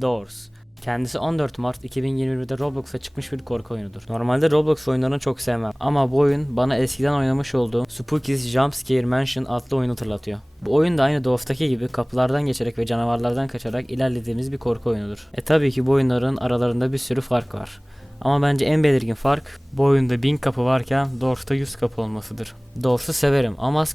Doors. Kendisi 14 Mart 2021'de Roblox'a çıkmış bir korku oyunudur. Normalde Roblox oyunlarını çok sevmem ama bu oyun bana eskiden oynamış olduğum Spooky's Jumpscare Mansion adlı oyunu hatırlatıyor. Bu oyun da aynı Doors'taki gibi kapılardan geçerek ve canavarlardan kaçarak ilerlediğimiz bir korku oyunudur. E tabii ki bu oyunların aralarında bir sürü fark var. Ama bence en belirgin fark bu oyunda 1000 kapı varken Doors'ta 100 kapı olmasıdır. Doors'u severim ama az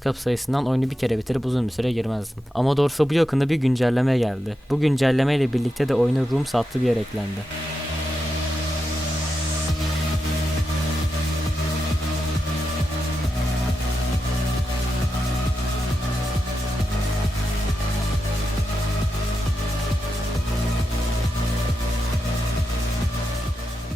kapı sayısından oyunu bir kere bitirip uzun bir süre girmezdim. Ama Doors'a bu yakında bir güncelleme geldi. Bu güncelleme ile birlikte de oyuna Rooms adlı bir yer eklendi.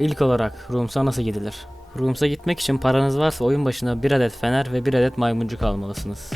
İlk olarak Rooms'a nasıl gidilir? Rooms'a gitmek için paranız varsa oyun başına bir adet fener ve bir adet maymuncuk almalısınız.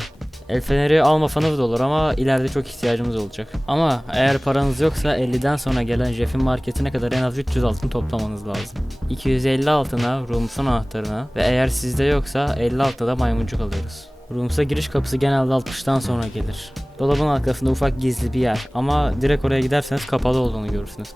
El feneri almasanız da olur ama ileride çok ihtiyacımız olacak. Ama eğer paranız yoksa 50'den sonra gelen Jeff'in marketine kadar en az 300 altın toplamanız lazım. 250 altına Rooms'un anahtarına ve eğer sizde yoksa 50 altta da maymuncuk alıyoruz. Rooms'a giriş kapısı genelde 60'tan sonra gelir. Dolabın arkasında ufak gizli bir yer ama direkt oraya giderseniz kapalı olduğunu görürsünüz.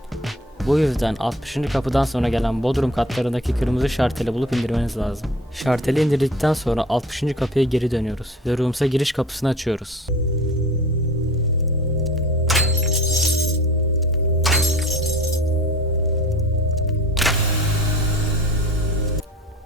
Bu yüzden 60. kapıdan sonra gelen bodrum katlarındaki kırmızı şarteli bulup indirmeniz lazım. Şarteli indirdikten sonra 60. kapıya geri dönüyoruz ve rooms'a giriş kapısını açıyoruz.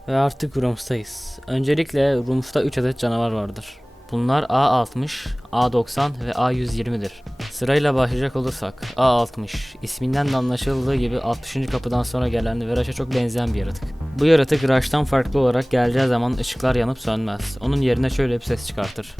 Ve artık Rooms'tayız. Öncelikle Rooms'ta 3 adet canavar vardır. Bunlar A60, A90 ve A120'dir. Sırayla başlayacak olursak A60 isminden de anlaşıldığı gibi 60. kapıdan sonra gelen ve Rush'a çok benzeyen bir yaratık. Bu yaratık Rush'tan farklı olarak geleceği zaman ışıklar yanıp sönmez. Onun yerine şöyle bir ses çıkartır.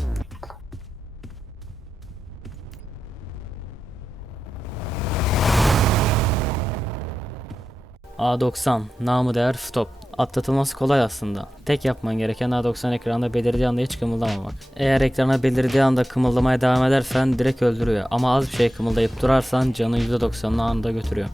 A90 namı değer stop. Atlatılması kolay aslında. Tek yapman gereken A90 ekranda belirdiği anda hiç kımıldamamak. Eğer ekrana belirdiği anda kımıldamaya devam edersen direkt öldürüyor. Ama az bir şey kımıldayıp durarsan canı %90'ını anında götürüyor.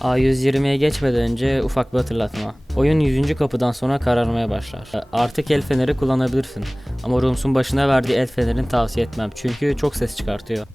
A120'ye geçmeden önce ufak bir hatırlatma. Oyun 100. kapıdan sonra kararmaya başlar. Artık el feneri kullanabilirsin. Ama Rooms'un başına verdiği el fenerini tavsiye etmem. Çünkü çok ses çıkartıyor.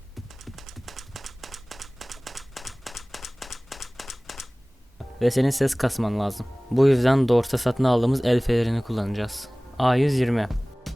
Ve senin ses kasman lazım. Bu yüzden Dors'ta satın aldığımız el fenerini kullanacağız. A120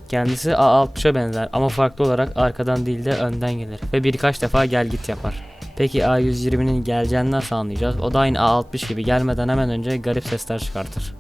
Kendisi A60'a benzer ama farklı olarak arkadan değil de önden gelir ve birkaç defa gel git yapar. Peki A120'nin geleceğini nasıl anlayacağız? O da aynı A60 gibi gelmeden hemen önce garip sesler çıkartır.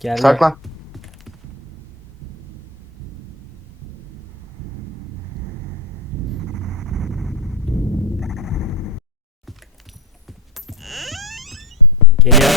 Geldi. Saklan. Geliyor.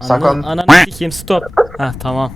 Saklan. Ananı, sikeyim stop. Heh tamam.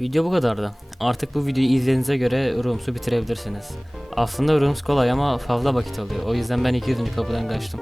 Video bu kadardı. Artık bu videoyu izlediğinize göre Rooms'u bitirebilirsiniz. Aslında Rooms kolay ama fazla vakit alıyor. O yüzden ben 200. kapıdan kaçtım.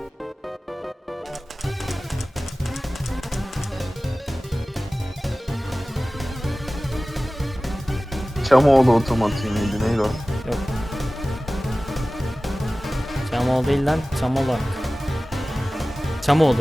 Çamoğlu otomatiği miydi neydi o? Yok. Çamoğlu değil lan, Çamolak. Çamoğlu.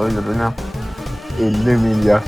Öyle benim. 50 milyar.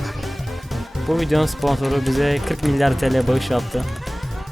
Bu videonun sponsoru bize 40 milyar TL bağış yaptı.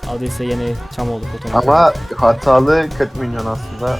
Adıysa yeni Çamoğlu otomobil. Ama hatalı 40 milyon aslında.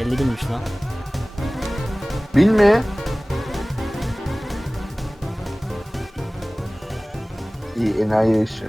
50 binmiş lan. İyi enayi işi.